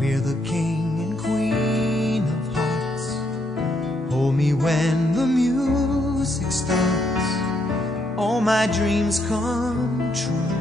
We're the king and queen of hearts. Hold me when the music starts. All my dreams come true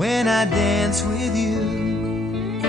when I dance with you.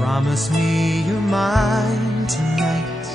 Promise me you're mine tonight.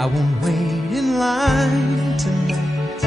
I won't wait in line tonight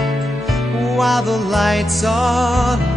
while the lights are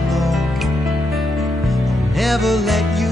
never let you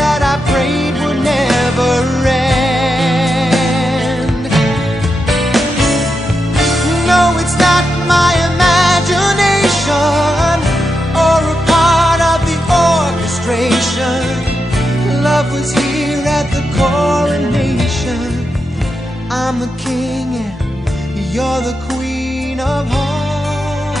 I'm the king and you're the queen of hearts.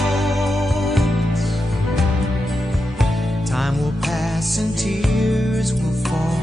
Time will pass and tears will fall,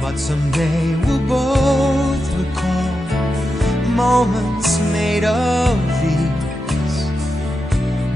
but someday we'll both recall moments made of these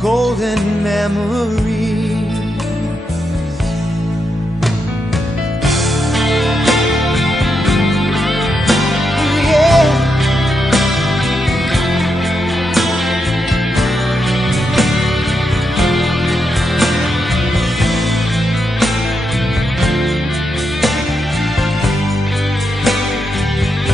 golden memories.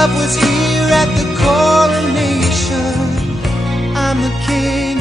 Love was here at the coronation. I'm the king.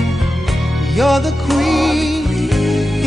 You're the queen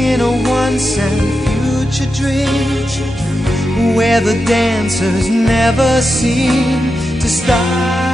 in a once and future dream where the dancers never seem to stop.